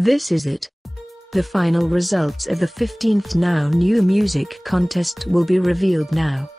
This is it. The final results of the 15th Now New Music Contest will be revealed now.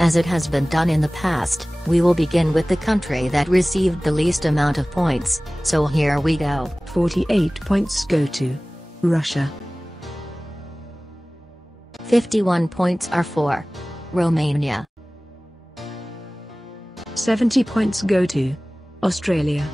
As it has been done in the past, we will begin with the country that received the least amount of points, so here we go. 48 points go to Russia. 51 points are for Romania. 70 points go to Australia.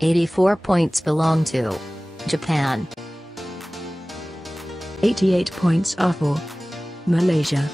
84 points belong to Japan. 88 points are for Malaysia.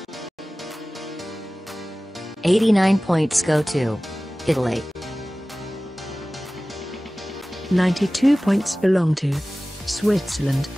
89 points go to Italy. 92 points belong to Switzerland.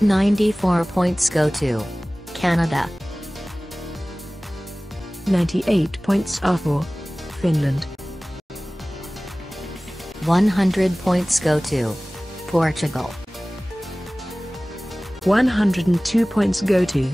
94 points go to Canada. 98 points are for Finland. 100 points go to Portugal. 102 points go to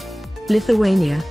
Lithuania.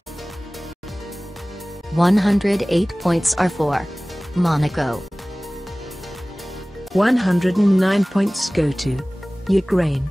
108 points are for Monaco. 109 points go to Ukraine.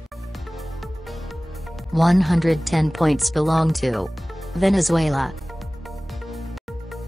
110 points belong to Venezuela.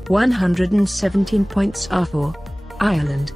117 points are for Ireland.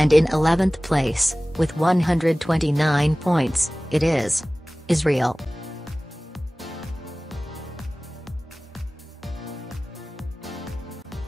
And in 11th place, with 129 points, it is Israel.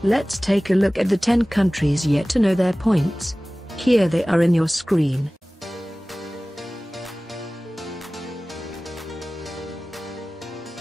Let's take a look at the 10 countries yet to know their points. Here they are in your screen.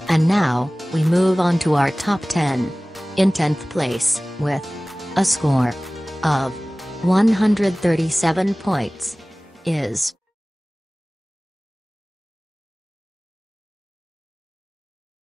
And now, we move on to our top 10. In 10th place, with a score of 137 points, is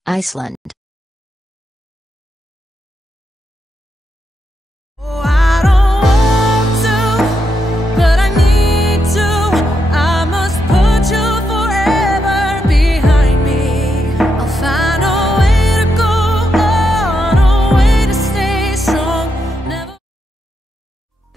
Iceland.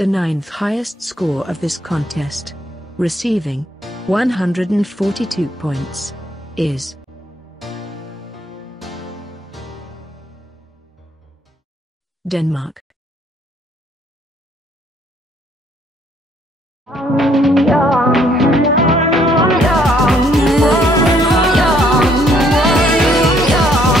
The ninth highest score of this contest, receiving 142 points, is Denmark.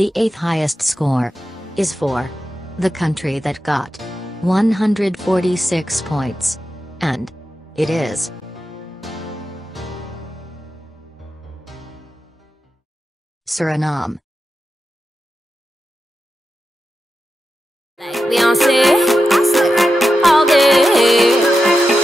The eighth highest score is for the country that got 146 points. And it is Suriname. Beyonce, all day,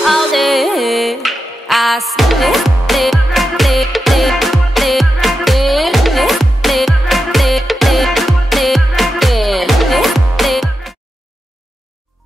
all day. I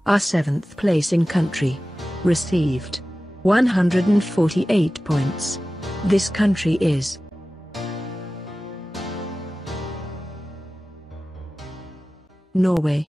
Our seventh placing country, received 148 points. This country is Norway.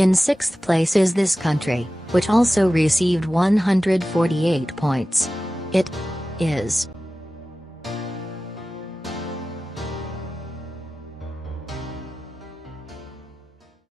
In sixth place is this country, which also received 148 points. It is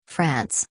France.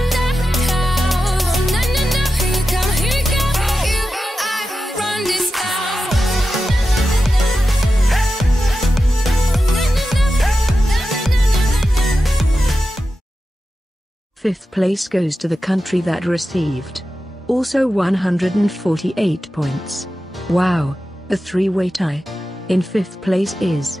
Fifth place goes to the country that received also 148 points. Wow, a three-way tie. In fifth place is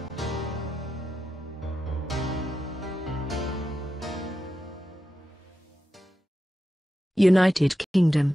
United Kingdom.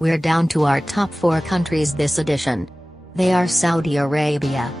We're down to our top 4 countries this edition. They are Saudi Arabia,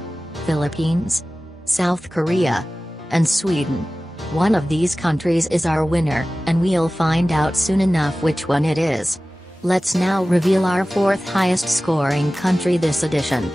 Philippines, South Korea, and Sweden. One of these countries is our winner, and we'll find out soon enough which one it is. Let's now reveal our fourth highest scoring country this edition.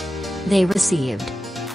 They received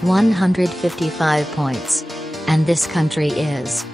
155 points. And this country is.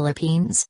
Philippines.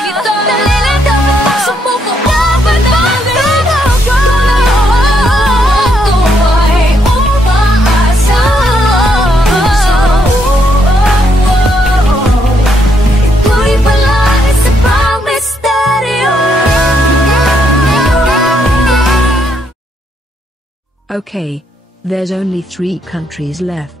Okay. There's only three countries left.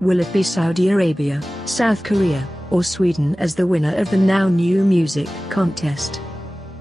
Will it be Saudi Arabia, South Korea, or Sweden as the winner of the Now New Music contest?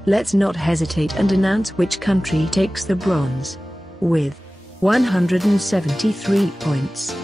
Let's not hesitate and announce which country takes the bronze. With 173 points.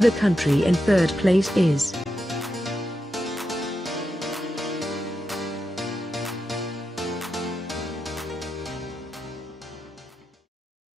The country in third place is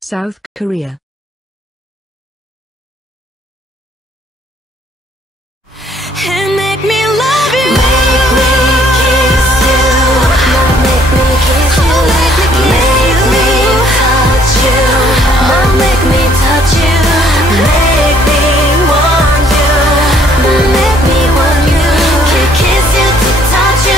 South Korea.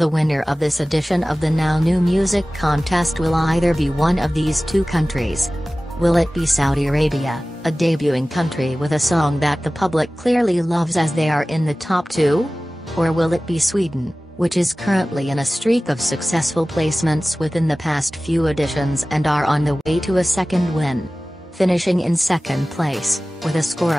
The winner of this edition of the Now New Music contest will either be one of these two countries. Will it be Saudi Arabia, a debuting country with a song that the public clearly loves as they are in the top two? Or will it be Sweden, which is currently in a streak of successful placements within the past few editions and are on the way to a second win? Finishing in second place, with a score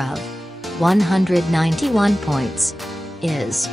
of 191 points, is.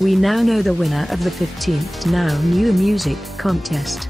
We now know the winner of the 15th Now New Music contest.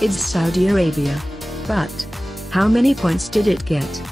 It's Saudi Arabia. But, how many points did it get?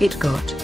It got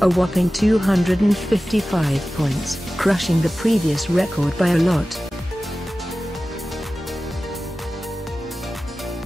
a whopping 255 points, crushing the previous record by a lot.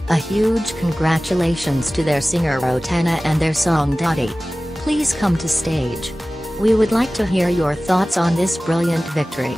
A huge congratulations to their singer Rotana and their song Daddy. Please come to stage. We would like to hear your thoughts on this brilliant victory.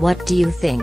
What do you think?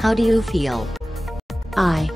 How do you feel? I.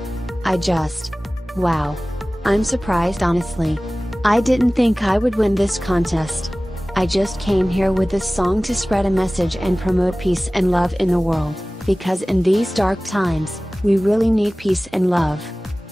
I just. Wow. I'm surprised honestly. I didn't think I would win this contest. I just came here with this song to spread a message and promote peace and love in the world, because in these dark times, we really need peace and love.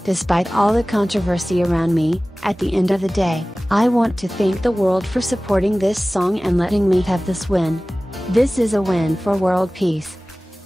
Despite all the controversy around me, at the end of the day, I want to thank the world for supporting this song and letting me have this win. This is a win for world peace.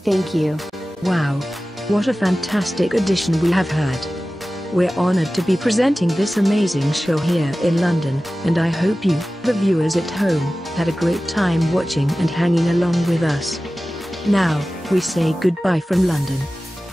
Thank you. Wow. What a fantastic addition we have had. We're honored to be presenting this amazing show here in London, and I hope you, the viewers at home, had a great time watching and hanging along with us. Now, we say goodbye from London.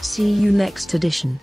See you next edition.